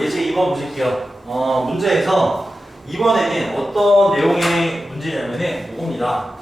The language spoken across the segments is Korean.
예제 2번 보실게요. 어, 문제에서 이번에는 어떤 내용의 문제냐면은 이겁니다.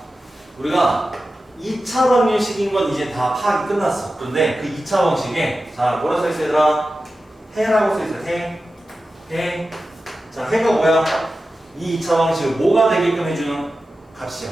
우리가 2차 방정식인 건 이제 다 파악이 끝났어. 그런데 그 2차 방식에 자 뭐라 써 있어 얘들아? 해라고 써 있어. 해. 해. 자 해가 뭐야? 이 2차 방식을 뭐가 되게끔 해주는 값이야.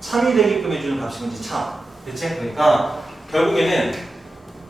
참이 되게끔 해주는 값이 뭔지 참. 대체 그러니까 결국에는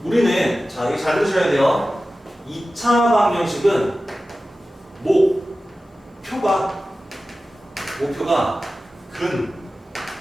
우리는 자 이거 잘 들으셔야 돼요. 2차 방정식은 목 표가 목표가 근,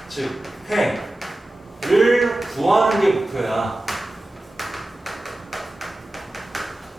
즉 해를 구하는 게 목표야.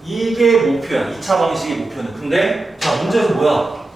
이게 목표야. 2차 방식의 목표는. 근데 자 문제에서 뭐야?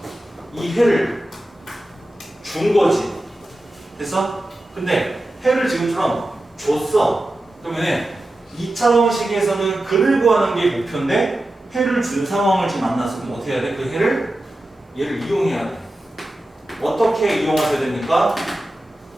이 해를 준 거지. 됐어? 근데 해를 지금처럼 줬어. 그러면은 2차 방식에서는 근을 구하는 게 목표인데 해를 준 상황을 지금 그럼 어떻게 해야 돼? 그 해를 얘를 이용해야 돼. 어떻게 이용하셔야 됩니까?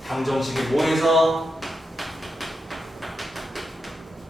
방정식이 뭐해서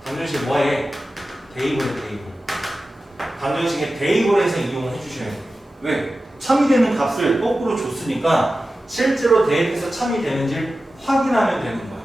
방정식이 뭐해? 대입을 해 대입을. 방정식에 대입을 해서 이용을 해주셔야 돼. 왜? 참이 되는 값을 거꾸로 줬으니까 실제로 대입해서 참이 되는지 확인하면 되는 거야.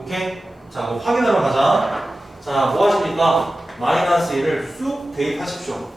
오케이? 자, 확인하러 가자. 자, 뭐 하십니까? 마이너스 1을 쑥 대입하십시오.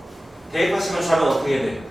대입하시면 좌변 어떻게 해야 돼?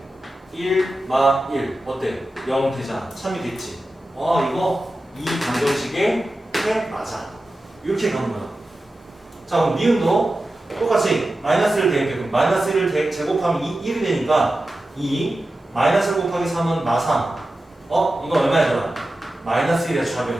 1, 마 1. 어때? 0 되잖아. 참이 됐지? 어, 이거 이 방정식의 해 맞아. 이렇게 가는 거야. 자, 그럼 미음도 똑같이 마이너스를 대입해. 그럼 마이너스 1을 대, 제곱하면 2, 1이 되니까 2, 마이너스 1 곱하기 3은 마3. 어? 이거 얼마야, 잖아 마이너스 1이야, 좌변이.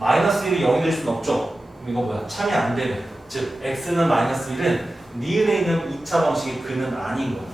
마이너스 1이 0이 될 수는 없죠. 그럼 이거 뭐야? 참이 안 되는. 즉, x는 마이너스 1은 니은에 있는 2차 방식의 근은 아닌 거야.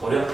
버려.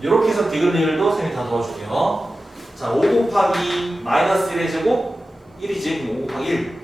이렇게 해서 디귿리을도 선생님이 다 도와줄게요. 자, 5 곱하기 마이너스 1의 제곱 1이지. 그럼 5 곱하기 1.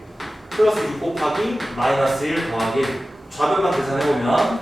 플러스 6 곱하기 마이너스 1 더하기 1. 좌변만 계산해보면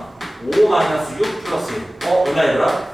5 마이너스 6 플러스 1. 어, 얼마 얘들아?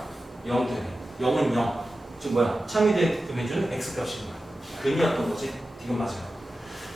0 되네. 0은 0. 지금 뭐야? 참이 되게끔 해주는 x 값인 거야. 근이었던 거지. 디귿 맞아요.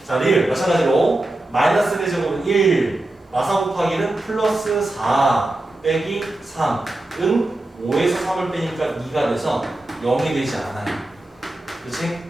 자, 리을 마찬가지로 마이너스 1의 제곱은 1. 마사 곱하기 1은 플러스 4 빼기 3은 5에서 3을 빼니까 2가 돼서 0이 되지 않아요. 그렇지?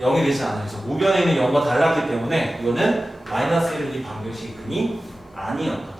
0이 되지 않아요. 그래서 우변에 있는 0과 달랐기 때문에 이거는 마이너스 1은 이 방정식이 근이 아니었다.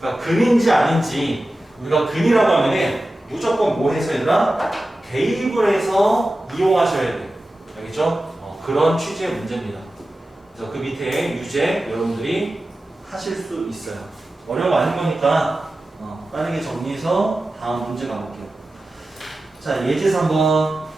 그러니까 근인지 아닌지 우리가 근이라고 하면은 무조건 뭐 해서 얘들아? 대입을 해서 이용하셔야 돼. 알겠죠? 어, 그런 취지의 문제입니다. 그래서 그 밑에 유제 여러분들이 하실 수 있어요. 어려운 거 아닌 거니까 어, 빠르게 정리해서 다음 문제 가볼게요. 자, 예제에서 한번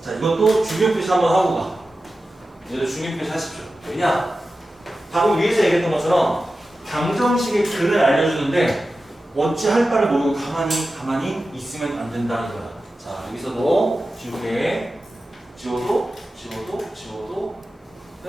자, 이것도 중요표시 한번 하고 가. 얘도 중요표시 하십시오. 왜냐? 방금 위에서 얘기했던 것처럼 방정식의 근을 알려주는데 어찌 할 바를 모르고 가만히 가만히 있으면 안 된다 이거야. 자, 여기서도 지우개 지워도 지워도 지워도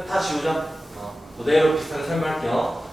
다 지우자. 어, 그대로 비슷하게 설명할게요.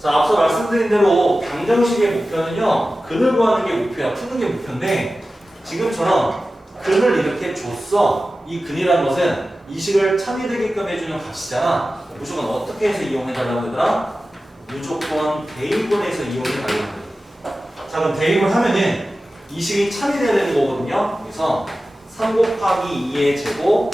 자, 앞서 말씀드린 대로 방정식의 목표는요, 근을 구하는 게 목표야, 푸는 게 목표인데, 지금처럼 근을 이렇게 줬어. 이 근이라는 것은 이 식을 참이 되게끔 해주는 값이잖아. 무조건 어떻게 해서 이용해달라고 하더라? 무조건 대입을 해서 이용해달라고 하더라. 자, 그럼 대입을 하면은 이 식이 참이 돼야 되는 거거든요. 그래서 3 곱하기 2의 제곱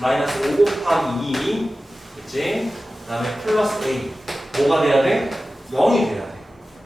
마이너스 5 곱하기 2 그치? 그 다음에 플러스 A 뭐가 돼야 돼? 0이 돼야 돼.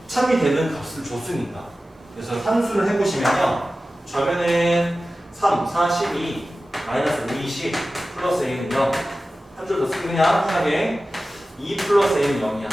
참이 되는 값을 줬으니까. 그래서 산수를 해보시면요. 좌변은 3, 4, 12, 마이너스 5, 20, 플러스 A는 0. 한 줄 더 쓰기 그냥 편하게 2 플러스 A는 0이야.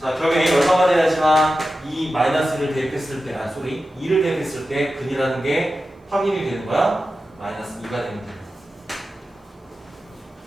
자, 결국에 A 얼마가 돼야지만 이 마이너스를 대입했을 때, 아, 소리, 2를 대입했을 때 근이라는 게 확인이 되는 거야. 마이너스 2가 되면 됩니다.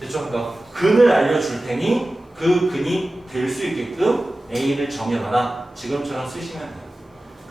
됐죠? 그러니까 근을 알려줄 테니 그 근이 될 수 있게끔 A를 정해봐라. 지금처럼 쓰시면 돼요.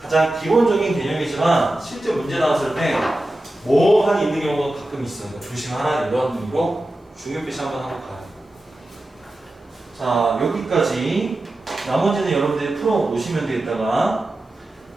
가장 기본적인 개념이지만 실제 문제 나왔을 때 뭐한 있는 경우가 가끔 있어요. 그러니까 조심하라 이런 의미로 중요표시 한번 하고 가요. 자 여기까지 나머지는 여러분들이 풀어 오시면 되겠다가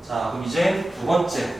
자 그럼 이제 두 번째